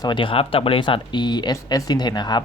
สวัสดีครับ จากบริษัท ESS Syntec นะครับ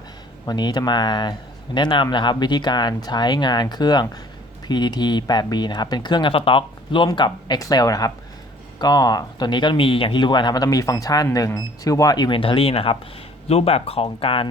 วันนี้จะมาแนะนำนะครับวิธีการใช้งานเครื่อง PDT 8B นะครับ เป็นเครื่องงานสต็อก ร่วมกับ Excel นะครับ ก็ตัวนี้ก็มีอย่างที่รู้กันครับ มันจะมีฟังก์ชันหนึ่งชื่อว่า Inventory นะครับ รูปแบบของการ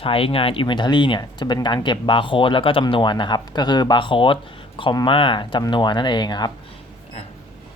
ใช้งาน Inventory เนี่ย จะเป็นการเก็บบาร์โค้ดแล้วก็จำนวนนะครับ ก็คือบาร์โค้ดคอมมาจำนวนนั่นเองนะครับ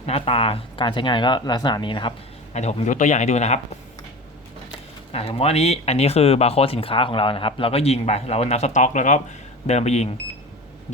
หน้าตาการใช้งานก็ลักษณะนี้นะครับเดี๋ยวผมยกตัวอย่างให้ดูนะครับ อ่าสมมติว่าอันนี้อันนี้คือบาร์โค้ดสินค้าของเรานะครับ เราก็ยิงไป เรานับสต็อก แล้วก็เดินไปยิง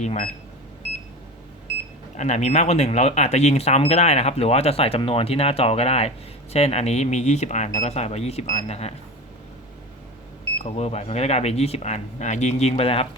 ยิงมา อันไหนมีมากกว่าหนึ่งเราอาจจะยิงซ้ำก็ได้นะครับ หรือว่าจะใส่จำนวนที่หน้าจอก็ได้ เช่น อันนี้มี 20 อัน แล้วก็ใส่ไป 20 อันนะฮะ cover ไป มันก็จะกลายเป็น 20 อัน อ่า ยิงยิงไปเลยครับ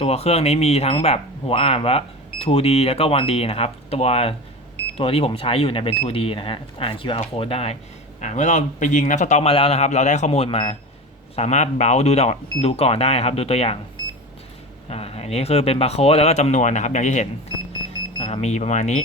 ตัวเครื่องนี้มีทั้งแบบหัวอ่านว่า 2D แล้วก็ 1D นะครับ ตัว ตัวที่ผมใช้อยู่เนี่ยเป็น 2D นะฮะ อ่าน QR code ได้ อ่าเมื่อเราไปยิงนับสต็อกมาแล้วนะครับ เราได้ข้อมูลมา สามารถเบราว์ดูดอดูก่อนได้ครับ ดูตัวอย่าง อ่า อันนี้คือเป็นบาร์โค้ดแล้วก็จำนวนนะครับ อย่างที่เห็น อ่า มีประมาณนี้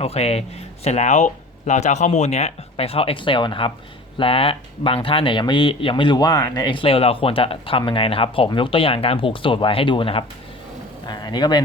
โอเค เสร็จแล้วเราจะเอาข้อมูลเนี้ยไปเข้า Excel นะครับ และบางท่านเนี่ยยังไม่ยังไม่รู้ว่าใน Excel เราควรจะทำยังไงนะครับ ผมยกตัวอย่างการผูกสูตรไว้ให้ดูนะครับ อ่า อันนี้ก็เป็น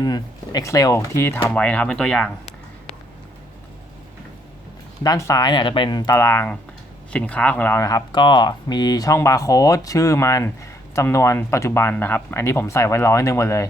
Excel ที่ทำไว้นะครับเป็นตัวอย่าง ด้านซ้ายเนี่ยจะเป็นตารางสินค้าของเรานะครับ ก็มีช่องบาร์โค้ดชื่อมันจำนวนปัจจุบันนะครับ อันนี้ผมใส่ไว้ร้อยหนึ่งหมดเลย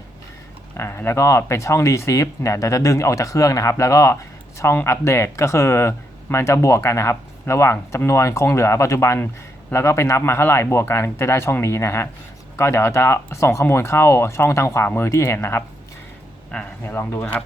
อ่าแล้วก็เป็นช่อง receive เนี่ยเดี๋ยวจะดึงออกจากเครื่องนะครับ แล้วก็ช่องอัปเดตก็คือมันจะบวกกันนะครับ ระหว่างจำนวนคงเหลือปัจจุบัน แล้วก็ไปนับมาเท่าไหร่บวกกันจะได้ช่องนี้นะฮะก็เดี๋ยวจะส่งข้อมูลเข้าช่องทางขวามือที่เห็นนะครับอ่าเดี๋ยวลองดูนะครับ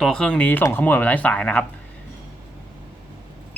ตัวเครื่องนี้ส่งข้อมูลแบบไร้สายนะครับ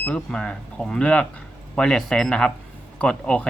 ปึ๊บมา ผมเลือก wireless sense นะครับ กดโอเค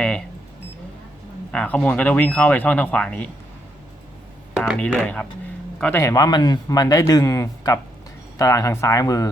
อ่า ข้อมูลก็จะวิ่งเข้าไปช่องทางขวานี้ ตามนี้เลยครับ ก็จะเห็นว่ามันมันได้ดึงกับตารางทางซ้ายมือ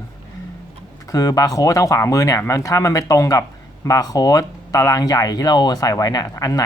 คือบาร์โค้ดทางขวามือเนี่ย มันถ้ามันไปตรงกับบาร์โค้ดตารางใหญ่ที่เราใส่ไว้เนี่ย อันไหน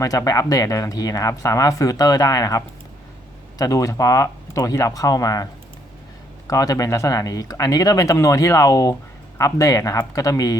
มันจะไปอัปเดตโดยทันทีนะครับ สามารถฟิลเตอร์ได้นะครับ จะดูเฉพาะตัวที่รับเข้ามา ก็จะเป็นลักษณะนี้ อันนี้ก็จะเป็นจำนวนที่เรา อัปเดตนะครับ ก็จะมี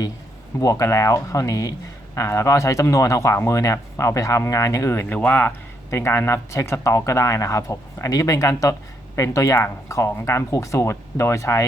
บวกกันแล้วเท่านี้อ่าแล้วก็ใช้จำนวนทางขวามือเนี่ยเอาไปทำงานอย่างอื่น หรือว่าเป็นการนับเช็คสต็อกก็ได้นะครับผมอันนี้ก็เป็นการตัวเป็นตัวอย่างของการผูกสูตรโดยใช้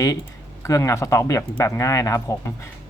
เครื่องงานสต็อกแบบแบบง่ายนะครับผม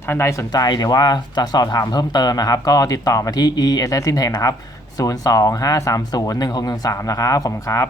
ท่านใดสนใจหรือว่าจะสอบถามเพิ่มเติมนะครับ ก็ติดต่อมาที่ e s s i n t e c h นะครับ 025301613 นะครับผมครับ